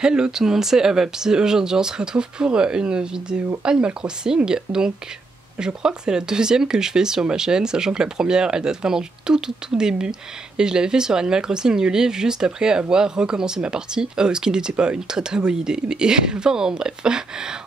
Hello tout le monde, c'est Avapi. Aujourd'hui on se retrouve pour une vidéo Animal Crossing. Donc je crois que c'est la deuxième que je fais sur ma chaîne, sachant que la première elle date vraiment du tout tout tout début. Et je l'avais fait sur Animal Crossing New Leaf juste après avoir recommencé ma partie, euh, ce qui n'était pas une très très bonne idée, mais enfin bref.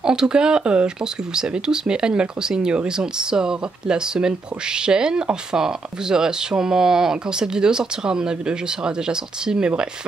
En tout cas, euh, je pense que vous le savez tous, mais Animal Crossing New Horizons sort la semaine prochaine. Enfin, vous aurez sûrement... Quand cette vidéo sortira, à mon avis le jeu sera déjà sorti, mais bref.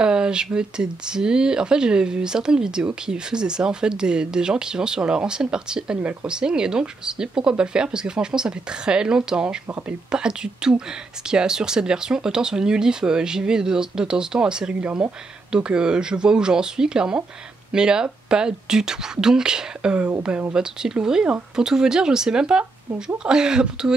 Euh, je me t'ai dit, en fait j'avais vu certaines vidéos qui faisaient ça, en fait des, gens qui vont sur leur ancienne partie Animal Crossing et donc je me suis dit pourquoi pas le faire parce que franchement ça fait très longtemps, je me rappelle pas du tout ce qu'il y a sur cette version, autant sur New Leaf euh, j'y vais de, temps en temps assez régulièrement donc euh, je vois où j'en suis clairement mais là pas du tout donc oh ben, on va tout de suite l'ouvrir. Pour tout vous dire je sais même pas Bonjour. Pour tout vous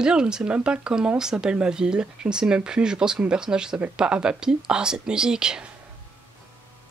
dire, je ne sais même pas comment s'appelle ma ville. Je ne sais même plus, je pense que mon personnage s'appelle pas Avapi. Ah, cette musique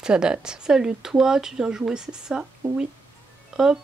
ça date. Salut toi, tu viens jouer, c'est ça? Oui. Hop.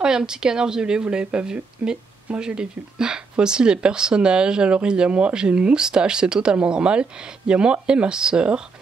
Oh, il y a un petit canard violet, vous l'avez pas vu, mais moi je l'ai vu. Voici les personnages. Alors il y a moi, j'ai une moustache, c'est totalement normal. Il y a moi et ma sœur.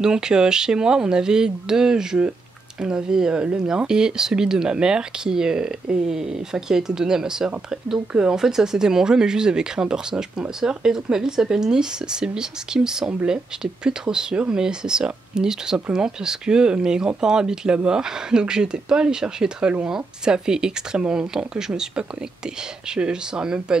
Donc euh, chez moi, on avait deux jeux on avait euh, le mien et celui de ma mère qui, euh, est... qui a été donné à ma soeur après. Donc euh, en fait ça c'était mon jeu mais juste j'avais créé un personnage pour ma soeur. Et donc ma ville s'appelle Nice, c'est bien ce qui me semblait. J'étais plus trop sûre mais c'est ça. Nice tout simplement parce que mes grands-parents habitent là-bas donc j'étais pas allée chercher très loin. Ça fait extrêmement longtemps que je me suis pas connectée. Je, je saurais même pas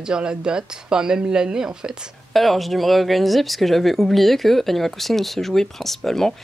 dire la date, enfin même l'année en fait. Alors j'ai dû me réorganiser puisque j'avais oublié que Animal Crossing se jouait principalement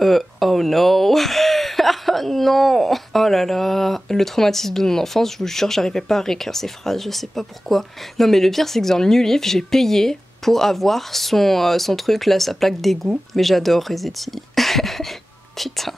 euh, oh no Non Oh là là Le traumatisme de mon enfance, je vous jure, j'arrivais pas à réécrire ces phrases, je sais pas pourquoi. Non mais le pire c'est que dans le New Leaf, j'ai payé pour avoir son, euh, son truc là, sa plaque d'égout. Mais j'adore Resetti. Putain.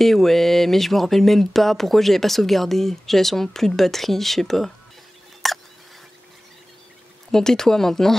Et ouais, mais je me rappelle même pas pourquoi j'avais pas sauvegardé. J'avais sûrement plus de batterie, je sais pas. Bon, tais-toi maintenant.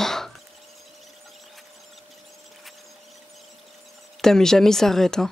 Putain, mais jamais il s'arrête, hein.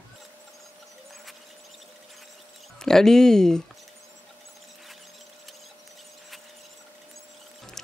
Allez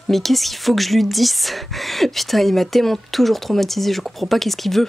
Mais qu'est-ce qu'il faut que je lui dise? Putain, il m'a tellement toujours traumatisé, je comprends pas qu'est-ce qu'il veut.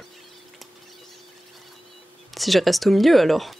Si je reste au milieu alors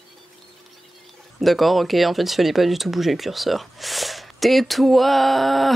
D'accord, ok, en fait il fallait pas du tout bouger le curseur. Tais-toi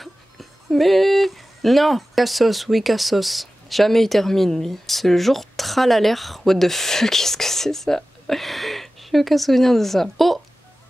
Mais... Non Cassos, oui Cassos. Jamais il termine lui. C'est le jour tralalaire. What the fuck, qu'est-ce que c'est ça J'ai aucun souvenir de ça. Oh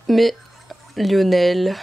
Mais Lionel.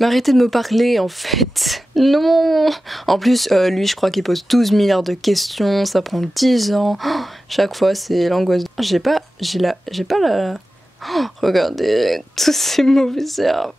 Mais arrêtez de me parler en fait. Non En plus, euh, lui, je crois qu'il pose 12 milliards de questions, ça prend 10 ans. chaque fois, c'est l'angoisse. J'ai pas. J'ai la. J'ai pas la. regardez, tous ces mauvais herbes.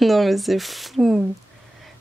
Non, mais c'est fou.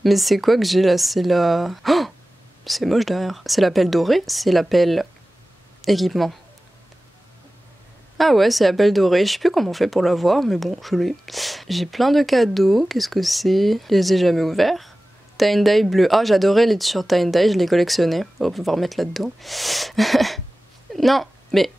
Mais c'est quoi que j'ai là? C'est la. C'est moche derrière. C'est l'appel doré C'est l'appel équipement. Ah ouais, c'est l'appel doré. Je sais plus comment on fait pour l'avoir, mais bon, je l'ai. J'ai plein de cadeaux. Qu'est-ce que c'est? Je les ai jamais ouverts. Tie dye bleu. Ah, j'adorais les t-shirts tie dye, je les collectionnais. On va pouvoir mettre là-dedans. non, mais.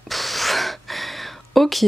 ok.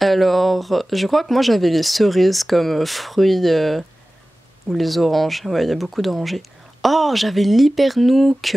Alors, je crois que moi j'avais les cerises comme fruits euh, ou les oranges. Ouais, il y a beaucoup d'orangers. Oh, j'avais l'hypernook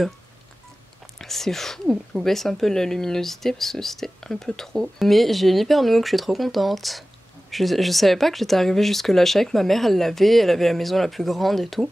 C'est fou. Je vous baisse un peu la luminosité parce que c'était un peu trop. Mais j'ai l'hypernook, je suis trop contente. Je, je savais pas que j'étais arrivée jusque là. Je savais que ma mère, elle l'avait, elle avait la maison la plus grande et tout.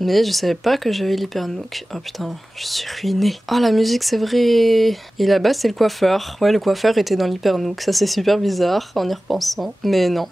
Mais je savais pas que j'avais l'hypernook. Oh putain, je suis ruinée. Oh la musique, c'est vrai. Et là-bas, c'est le coiffeur. Ouais, le coiffeur était dans l'hypernook. Ça, c'est super bizarre en y repensant. Mais non,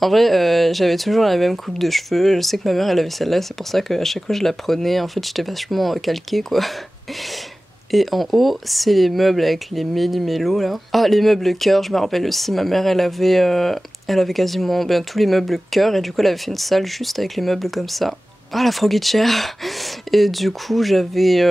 en vrai, euh, j'avais toujours la même coupe de cheveux. Je sais que ma mère, elle avait celle-là, c'est pour ça qu'à chaque fois je la prenais. En fait, j'étais vachement euh, calquée, quoi. Et en haut, c'est les meubles avec les méli-mélos, là. Ah, les meubles cœur, je me rappelle aussi, ma mère, elle avait, euh, elle avait quasiment ben, tous les meubles cœur, et du coup, elle avait fait une salle juste avec les meubles comme ça. Ah, la Froggy Chair Et du coup, j'avais...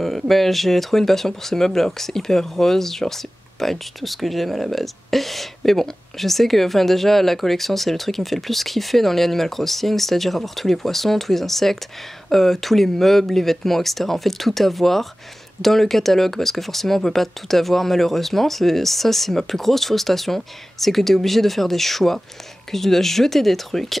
Ben, j'ai trouvé une passion pour ces meubles, alors que c'est hyper rose, genre c'est pas du tout ce que j'aime à la base. Mais bon, je sais que enfin déjà la collection c'est le truc qui me fait le plus kiffer dans les Animal Crossing, c'est-à-dire avoir tous les poissons, tous les insectes, euh, tous les meubles, les vêtements, etc. En fait tout avoir dans le catalogue parce que forcément on peut pas tout avoir malheureusement. Ça c'est ma plus grosse frustration, c'est que tu es obligé de faire des choix, que tu dois jeter des trucs.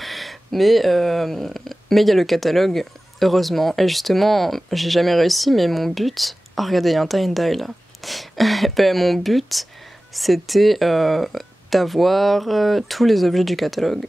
mais euh, mais il y a le catalogue heureusement et justement j'ai jamais réussi mais mon but. Oh regardez il y a un tie and die là. ben, mon but, c'était euh, d'avoir euh, tous les objets du catalogue.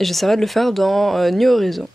Et j'essaierai de le faire dans euh, New Horizon.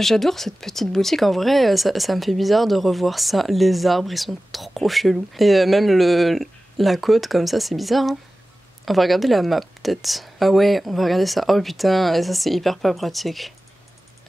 J'adore cette petite boutique, en vrai, ça, ça, me fait bizarre de revoir ça. Les arbres, ils sont trop chelous. Et même le, la côte, comme ça, c'est bizarre. Hein. On va regarder la map, peut-être. Ah ouais, on va regarder ça. Oh putain, ça c'est hyper pas pratique.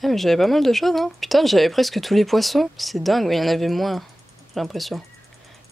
Ah mais j'avais pas mal de choses, hein. Putain, j'avais presque tous les poissons. C'est dingue, il y en avait moins, j'ai l'impression.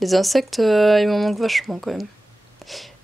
Les insectes, il m'en manque vachement quand même.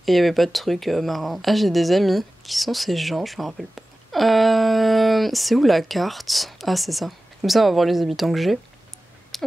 Et il y avait pas de trucs euh, marins. Ah, j'ai des amis. Qui sont ces gens Je me rappelle pas. Euh, c'est où la carte? Ah, c'est ça. Comme ça, on va voir les habitants que j'ai.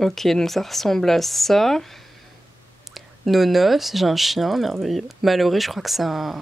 Ok, donc ça ressemble à ça. Nonos, j'ai un chien, merveilleux. Mallory, je crois que c'est un...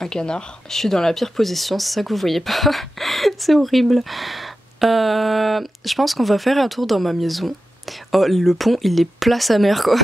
un canard. Je suis dans la pire position, c'est ça que vous voyez pas. c'est horrible. Euh, je pense qu'on va faire un tour dans ma maison. Oh, le pont, il est place à mer, quoi.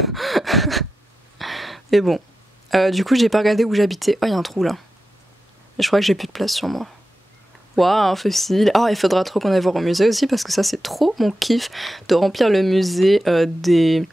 Mais bon, euh, du coup, j'ai pas regardé où j'habitais. Oh, il y a un trou là. je crois que j'ai plus de place sur moi. Waouh, un fossile. Oh, il faudra trop qu'on aille voir au musée aussi parce que ça, c'est trop mon kiff de remplir le musée euh, des,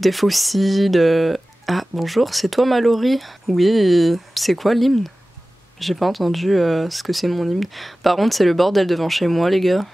des fossiles. Euh. Ah, bonjour, c'est toi Mallory? Oui, c'est quoi l'hymne? J'ai pas entendu ce que c'est mon hymne. Par contre, c'est le bordel devant chez moi, les gars.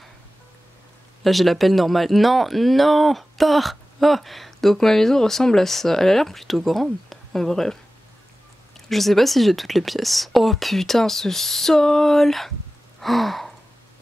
Là, j'ai l'appel normal. Non, non, pas oh. Donc ma maison ressemble à ça. Elle a l'air plutôt grande, en vrai. Je sais pas si j'ai toutes les pièces. Oh putain, ce sol oh.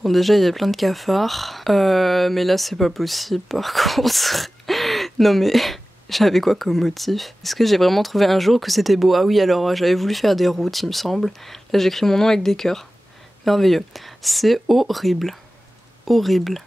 Bon déjà il y a plein de cafards. Euh, mais là c'est pas possible par contre. non mais j'avais quoi comme motif? Est-ce que j'ai vraiment trouvé un jour que c'était beau? Ah oui alors j'avais voulu faire des routes il me semble. Là j'écris mon nom avec des cœurs. Merveilleux. C'est horrible. Horrible.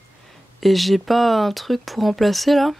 Et j'ai pas un truc pour remplacer là?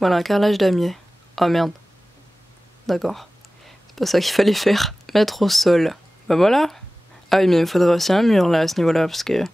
Voilà, un carrelage damier. Oh merde. D'accord pas ça qu'il fallait faire. Mettre au sol. Bah voilà. Ah oui, mais il faudrait aussi un mur là à ce niveau-là, parce que.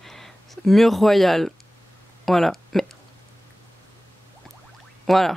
Mur royal. Voilà. Mais. Voilà.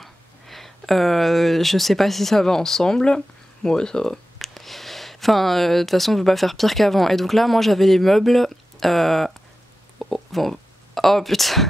Euh, je sais pas si ça va ensemble. Ouais, ça va. Enfin, euh, de toute façon, on peut pas faire pire qu'avant. Et donc là, moi, j'avais les meubles. Euh... Oh putain.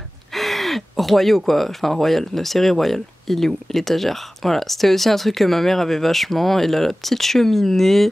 Royaux, quoi. Enfin, royal. De série royale il est où? L'étagère. Voilà, c'était aussi un truc que ma mère avait vachement. Et là, la petite cheminée.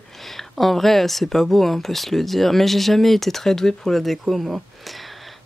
En vrai, c'est pas beau, hein, on peut se le dire. Mais j'ai jamais été très douée pour la déco, moi.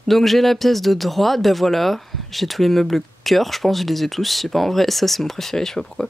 Donc j'ai la pièce de droite, ben voilà. J'ai tous les meubles cœur, je pense que je les ai tous. Je sais pas, en vrai, ça c'est mon préféré, je sais pas pourquoi.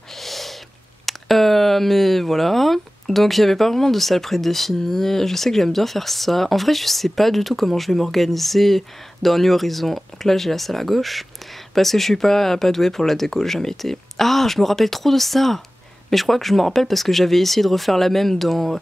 Euh, mais voilà. Donc il n'y avait pas vraiment de salle prédéfinie. Je sais que j'aime bien faire ça. En vrai, je sais pas du tout comment je vais m'organiser dans New Horizon. Donc là, j'ai la salle à gauche. Parce que je suis pas, douée pour la déco, jamais été. Ah, je me rappelle trop de ça Mais je crois que je me rappelle parce que j'avais essayé de refaire la même dans,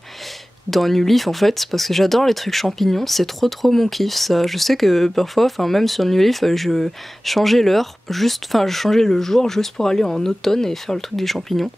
dans New Leaf en fait. Parce que j'adore les trucs champignons, c'est trop trop mon kiff ça. Je sais que parfois, même sur New Leaf, je changeais l'heure, juste, enfin je changeais le jour juste pour aller en automne et faire le truc des champignons.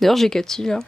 D'ailleurs, j'ai Cathy là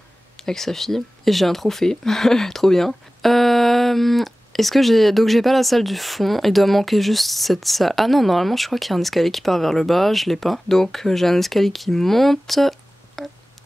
sa fille. Et j'ai un trophée. Trop bien. Euh, Est-ce que j'ai. Donc j'ai pas la salle du fond. Il doit manquer juste cette salle. Ah non, normalement, je crois qu'il y a un escalier qui part vers le bas. Je l'ai pas. Donc euh, j'ai un escalier qui monte.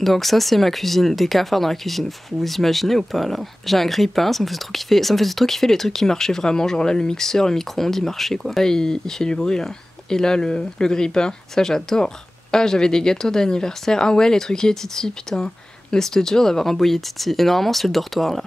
Donc ça c'est ma cuisine, des cafards dans la cuisine, vous imaginez ou pas là? J'ai un grille-pain, ça me faisait trop kiffer, ça me faisait trop kiffer les trucs qui marchaient vraiment, genre là le mixeur, le micro-ondes il marchait quoi. Là il, fait du bruit là. Et là le, le grille-pain, ça j'adore. Ah j'avais des gâteaux d'anniversaire, ah ouais les trucs et titi putain. Mais c'était dur d'avoir un boyer titi. Et normalement, c'est le dortoir là.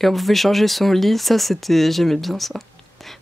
Et on pouvait changer son lit, ça c'était. J'aimais bien ça.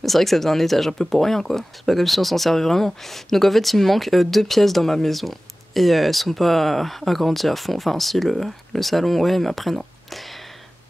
Mais c'est vrai que ça faisait un étage un peu pour rien quoi. C'est pas comme si on s'en servait vraiment. Donc en fait, il me manque euh, deux pièces dans ma maison. Et euh, elles sont pas agrandies à fond. Enfin, si le, le salon, ouais, mais après non.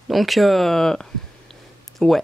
Donc, euh, ouais.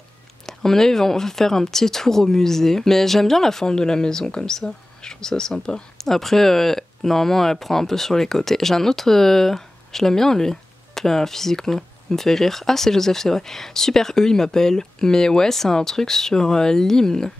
À mon avis, on va faire un petit tour au musée. Mais j'aime bien la forme de la maison comme ça. Je trouve ça sympa. Après, normalement, elle prend un peu sur les côtés. J'ai un autre je l'aime bien, lui. Enfin, physiquement. Il me fait rire. Ah, c'est Joseph, c'est vrai. Super eux, il m'appelle. Mais ouais, c'est un truc sur euh, l'hymne.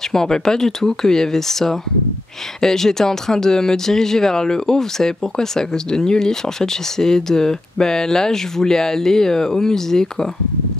Je me rappelle pas du tout qu'il y avait ça. J'étais en train de me diriger vers le haut, vous savez pourquoi? C'est à cause de New Leaf. En fait, j'essayais de. Ben là, je voulais aller euh, au musée, quoi.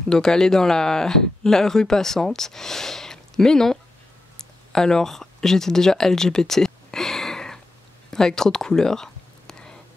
Donc aller dans la, la rue passante. Mais non. Alors, j'étais déjà LGBT. Avec trop de couleurs.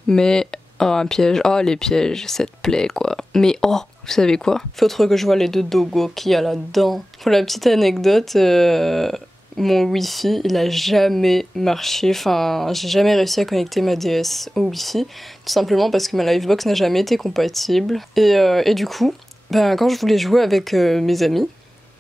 Mais oh, un piège. Oh, les pièges, cette plaie, quoi. Mais oh, vous savez quoi? Faut trop que je vois les deux dogos qu'il y a là-dedans. Pour la petite anecdote, euh, mon wifi il a jamais marché, enfin j'ai jamais réussi à connecter ma DS au wifi, tout simplement parce que ma Livebox n'a jamais été compatible. Et, euh, et, du coup, ben, quand je voulais jouer avec euh, mes amis,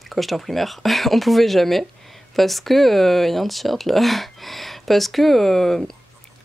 quand j'étais en primaire, on pouvait jamais, parce que... Il y a un t-shirt là. parce que...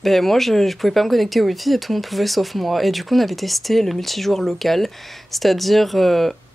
Ben, moi je, pouvais pas me connecter au wifi et tout le monde pouvait sauf moi. Et du coup on avait testé le multijoueur local, c'est-à-dire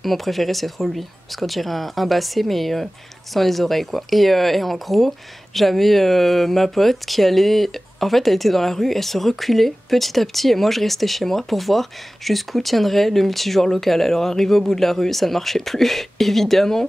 mon préféré c'est trop lui. Parce qu'on dirait un, un basset mais euh, sans les oreilles quoi. Et, euh, et en gros j'avais euh, ma pote qui allait en fait elle était dans la rue elle se reculait petit à petit et moi je restais chez moi pour voir jusqu'où tiendrait le multijoueur local. Alors arrivé au bout de la rue ça ne marchait plus. Évidemment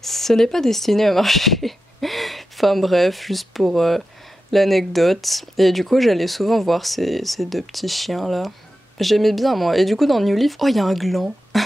ce n'est pas destiné à marcher. Enfin bref juste pour l'anecdote et du coup j'allais souvent voir ces, ces deux petits chiens là j'aimais bien moi et du coup dans New Leaf oh il y a un gland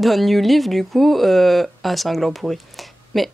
dans New Leaf, du coup. Euh... Ah, c'est un gland pourri. Mais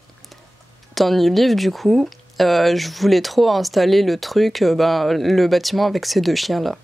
dans New Leaf, du coup, euh, je voulais trop installer le truc, euh, ben, le bâtiment avec ces deux chiens-là.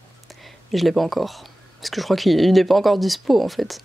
Mais je l'ai pas encore. Parce que je crois qu'il n'est pas encore dispo, en fait.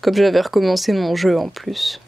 Comme j'avais recommencé mon jeu en plus.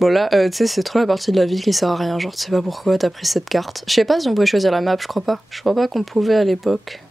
Bon là, euh, tu sais, c'est trop la partie de la ville qui sert à rien. Genre, tu sais pas pourquoi t'as pris cette carte. Je sais pas si on pouvait choisir la map, je crois pas. Je crois pas qu'on pouvait à l'époque.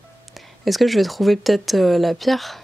Est-ce que je vais trouver peut-être la pierre?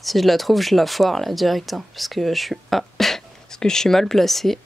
Si je la trouve, je la foire là direct. Hein, parce que je suis. Ah Parce que je suis mal placée.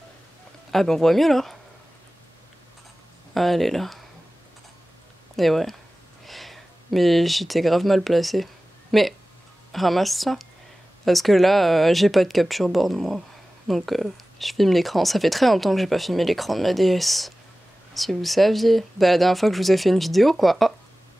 Ah ben on voit mieux là. Ah, elle est là. Et ouais. Mais j'étais grave mal placée. Mais ramasse ça. Parce que là, euh, j'ai pas de capture board moi. Donc euh, je filme l'écran. Ça fait très longtemps que j'ai pas filmé l'écran de ma DS. Si vous saviez. Bah la dernière fois que je vous ai fait une vidéo quoi. Oh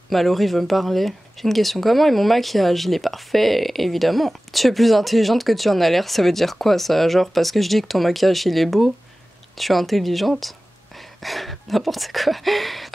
Mallory veut me parler. J'ai une question. Comment est mon maquillage? Il est parfait, évidemment. Tu es plus intelligente que tu en as l'air. Ça veut dire quoi ça? Genre parce que je dis que ton maquillage il est beau, tu es intelligente? N'importe quoi.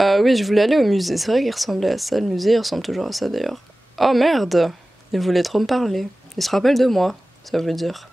Euh, oui, je voulais aller au musée. C'est vrai qu'il ressemblait à ça. Le musée il ressemble toujours à ça d'ailleurs. Oh merde Il voulait trop me parler. Il se rappelle de moi, ça veut dire.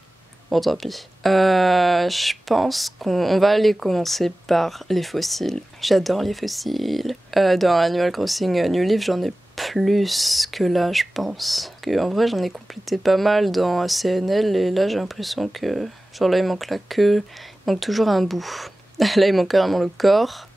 Bon, tant pis. Euh, je pense qu'on va aller commencer par les fossiles. J'adore les fossiles. Euh, dans Animal Crossing New Leaf, j'en ai plus que là, je pense. En vrai, j'en ai complété pas mal dans CNL et là, j'ai l'impression que. Genre là, il manque la queue, il manque toujours un bout. là, il manque carrément le corps.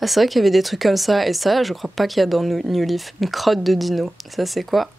Ah, c'est vrai qu'il y avait des trucs comme ça, et ça, je crois pas qu'il y a dans New Leaf. Une crotte de dino. Ça, c'est quoi?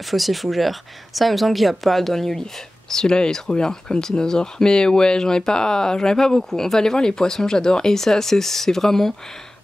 Fossile fougère. Ça, il me semble qu'il n'y a pas dans New Leaf. Celui-là, il est trop bien comme dinosaure. Mais ouais, j'en ai pas, j'en ai pas beaucoup. On va aller voir les poissons, j'adore. Et ça, c'est vraiment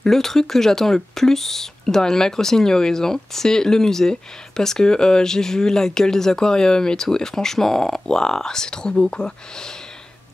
le truc que j'attends le plus dans Animal Crossing Horizon, c'est le musée. Parce que euh, j'ai vu la gueule des aquariums et tout. Et franchement, waouh, c'est trop beau quoi.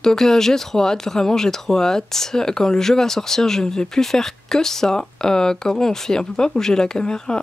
Donc euh, j'ai trop hâte, vraiment j'ai trop hâte. Quand le jeu va sortir, je ne vais plus faire que ça. Euh, comment on fait? On peut pas bouger la caméra?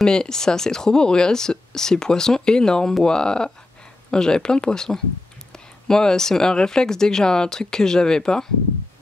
Mais ça, c'est trop beau. Regardez ces poissons énormes. Waouh j'avais plein de poissons. Moi, c'est un réflexe dès que j'ai un truc que j'avais pas.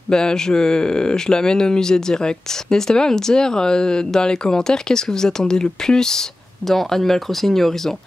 Ben, je, je l'amène au musée direct. N'hésitez pas à me dire euh, dans les commentaires qu'est-ce que vous attendez le plus dans Animal Crossing New Horizon.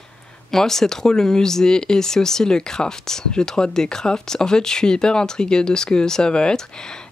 Moi, c'est trop le musée et c'est aussi le craft. J'ai trop hâte des crafts. En fait, je suis hyper intriguée de ce que ça va être.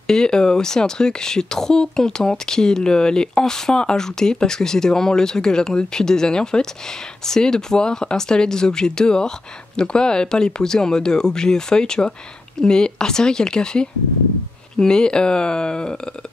Et euh, aussi un truc, je suis trop contente qu'il euh, l'ait enfin ajouté, parce que c'était vraiment le truc que j'attendais depuis des années en fait, c'est de pouvoir installer des objets dehors. Donc ouais, pas les poser en mode euh, objet feuille, tu vois. Mais, ah c'est vrai qu'il y a le café. Mais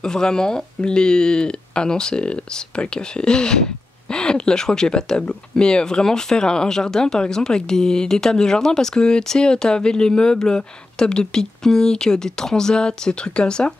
vraiment, les... Ah non, c'est pas le café. Là, je crois que j'ai pas de tableau. Mais euh, vraiment faire un, jardin, par exemple, avec des, tables de jardin, parce que tu sais, t'avais les meubles, table de pique-nique, des transats, ces trucs comme ça.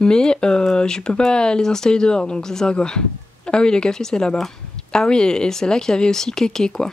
Mais euh, je peux pas les installer dehors, donc ça sert à quoi? Ah oui, le café, c'est là-bas. Ah oui, et, c'est là qu'il y avait aussi Keke, quoi.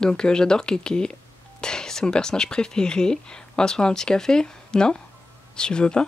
Donc euh, j'adore Keke. c'est mon personnage préféré. On va se prendre un petit café? Non? Tu veux pas?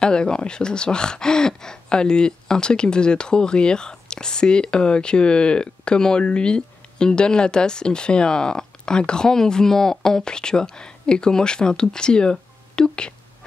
Ah d'accord, il faut s'asseoir. Allez, un truc qui me faisait trop rire c'est euh, que comment lui, il me donne la tasse, il me fait un, un grand mouvement ample, tu vois, et que moi je fais un tout petit euh, touc.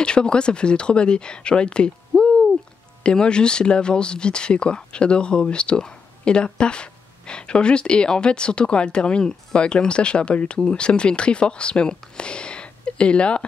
je sais pas pourquoi ça me faisait trop bader. Genre il te fait wouh et moi juste il avance vite fait quoi. J'adore Robusto. Et là paf. Genre juste et en fait surtout quand elle termine, bon, avec la moustache ça va pas du tout. Ça me fait une triforce mais bon. Et là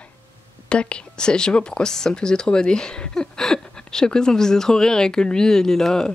tac, je sais pas pourquoi ça, me faisait trop bader. Chaque fois ça me faisait trop rire et que lui il est là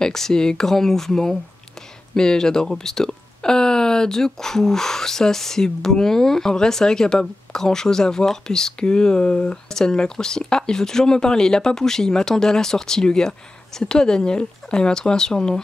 avec ses grands mouvements. Mais j'adore Robusto. Euh, du coup, ça c'est bon. En vrai, c'est vrai qu'il n'y a pas grand chose à voir puisque euh, c'est Animal Crossing. Ah, il veut toujours me parler, il a pas bougé, il m'attendait à la sortie, le gars. C'est toi, Daniel Ah, il m'a trouvé un surnom.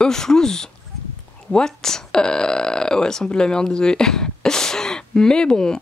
Euflouz What? Euh, Ouais, c'est un peu de la merde, désolé. Mais bon,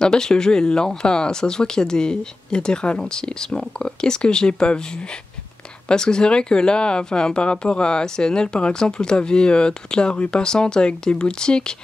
n'empêche, le jeu est lent. Enfin, ça se voit qu'il y, a des... il y a des ralentissements, quoi. Qu'est-ce que j'ai pas vu? Parce que c'est vrai que là, enfin, par rapport à CNL par exemple, où t'avais euh, toute la rue passante avec des boutiques,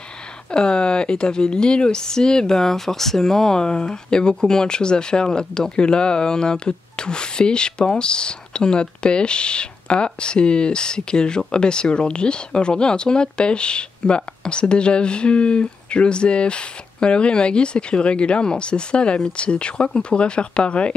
euh, et t'avais l'île aussi, ben forcément, il euh, y a beaucoup moins de choses à faire là-dedans. Que là, on a un peu tout fait, je pense. Tournoi de pêche. Ah, c'est quel jour? Ah ben c'est aujourd'hui. Aujourd'hui, un tournoi de pêche. Bah, on s'est déjà vu. Joseph. Mallory et Maggie s'écrivent régulièrement. C'est ça l'amitié. Tu crois qu'on pourrait faire pareil?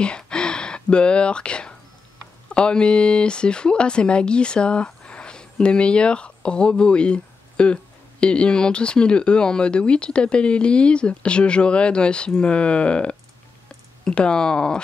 Burke. Oh mais c'est fou. Ah c'est Maggie ça. Les meilleurs robots. Et ils m'ont tous mis le E en mode oui tu t'appelles Elise. Je jouerais dans les films. Euh, ben.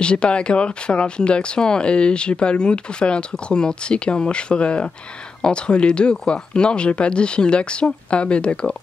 J'ai pas la carrière pour faire un film d'action et j'ai pas le mood pour faire un truc romantique. Hein. Moi je ferais entre les deux quoi. Non j'ai pas dit film d'action. Ah ben d'accord.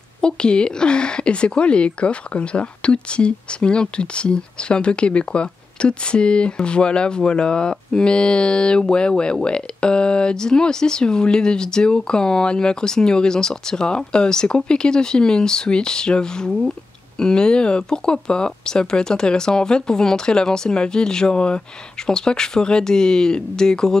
Ok. Et c'est quoi les coffres comme ça? Touti. C'est mignon Touti. Ça fait un peu québécois toutes ces... Voilà, voilà. Mais ouais, ouais, ouais. Euh, dites-moi aussi si vous voulez des vidéos quand Animal Crossing New Horizons sortira. Euh, c'est compliqué de filmer une Switch, j'avoue. Mais euh, pourquoi pas, ça peut être intéressant. En fait, pour vous montrer l'avancée de ma ville, genre, je pense pas que je ferais des, des gros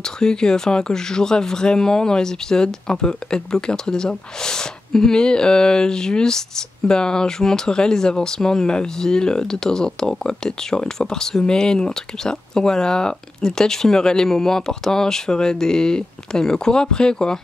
trucs, enfin, que je jouerais vraiment dans les épisodes, un peu être bloqué entre des arbres. Mais euh, juste, ben, je vous montrerai les avancements de ma ville de temps en temps, quoi. Peut-être genre une fois par semaine ou un truc comme ça. Donc voilà. Et peut-être je filmerai les moments importants, je ferai des. Putain, il me court après, quoi.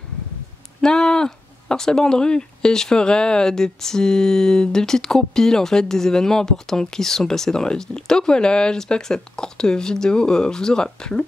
Nah harcèlement de rue Et je ferai euh, des, petits, des petites compiles en fait des événements importants qui se sont passés dans ma ville. Donc voilà, j'espère que cette courte vidéo euh, vous aura plu.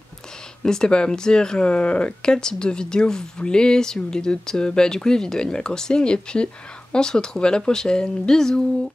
N'hésitez pas à me dire euh, quel type de vidéo vous voulez, si vous voulez d'autres, bah du coup des vidéos Animal Crossing, et puis on se retrouve à la prochaine. Bisous